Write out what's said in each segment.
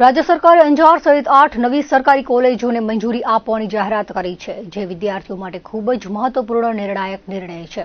રાજ્ય સરકારે અંજાર સહિત આઠ નવી સરકારી કોલેજોને મંજૂરી આપવાની જાહેરાત કરી છે, જે વિદ્યાર્થીઓ માટે ખૂબ જ મહત્વપૂર્ણ નિર્ણાયક નિર્ણય છે.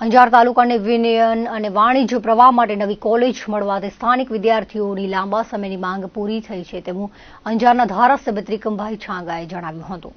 અંજાર તાલુકાને વિનયન અને વાણિજ્ય પ્રવાહ માટે નવી કોલેજ મળવાથી સ્થાનિક વિદ્યાર્થીઓની લાંબા સમયની માંગ પૂરી થઈ છે તેવું અંજારના ધારાસભ્ય ત્રિકમભાઈ છાંગાએ જણાવ્યું હતું.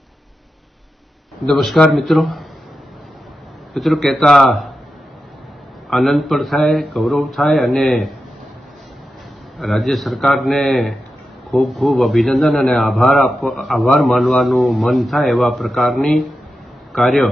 નમસ્કાર મિત્રો. મિત્રો કહેતા આનંદ પણ થાય, ગૌરવ થાય અને રાજ્ય સરકારને ખૂબ ખૂબ અભિનંદન અને આભાર આભાર માનવાનું મન થાય એવા પ્રકારની કાર્ય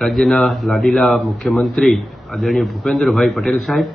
રાજ્યના લાડીલા મુખ્યમંત્રી આદરણીય ભૂપેન્દ્રભાઈ પટેલ સાહેબ,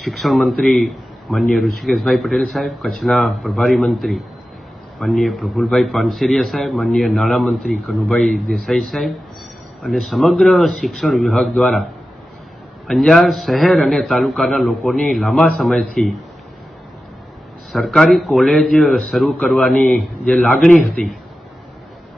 શિક્ષણ મંત્રી માનનીય ઋષિકેશભાઈ પટેલ સાહેબ, કચ્છના પ્રભારી મંત્રી માનનીય પ્રફુલભાઈ પાનસેરિયા સાહેબ માનનીય નાણામંત્રી કનુભાઈ દેસાઈ સાહેબ અને સમગ્ર શિક્ષણ વિભાગ દ્વારા અંજાર શહેર અને તાલુકાના લોકોની લાંબા સમયથી સરકારી કોલેજ શરૂ કરવાની જે લાગણી હતી,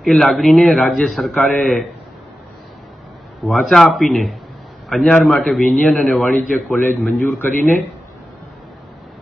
એ લાગણીને રાજ્ય સરકારે વાચા આપીને અંજાર માટે વિનિયન અને વાણિજ્ય કોલેજ મંજૂર કરીને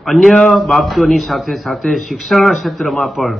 અન્ય બાબતોની સાથે સાથે શિક્ષણ ક્ષેત્રમાં પણ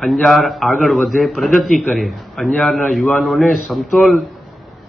અંજાર આગળ વધે, પ્રગતિ કરે અંજારના યુવાનોને સમતોલ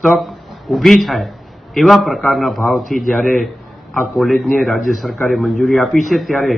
તક ઊભી થાય એવા પ્રકારના ભાવથી જ્યારે આ કોલેજને રાજ્ય સરકારે મંજૂરી આપી છે, ત્યારે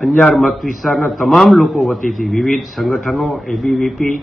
અંજાર મત વિસ્તારના તમામ લોકો વતીથી વિવિધ સંગઠનો એબીવીપી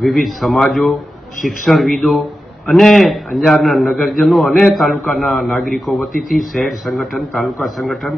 વિવિધ સમાજો, શિક્ષણવિદો અને અંજારના નગરજનો અને તાલુકાના નાગરિકો વતીથી શહેર સંગઠન, તાલુકા સંગઠન,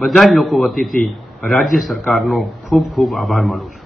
બધા જ લોકો વતીથી રાજ્ય સરકારનો ખૂબ ખૂબ આભાર માનું છું.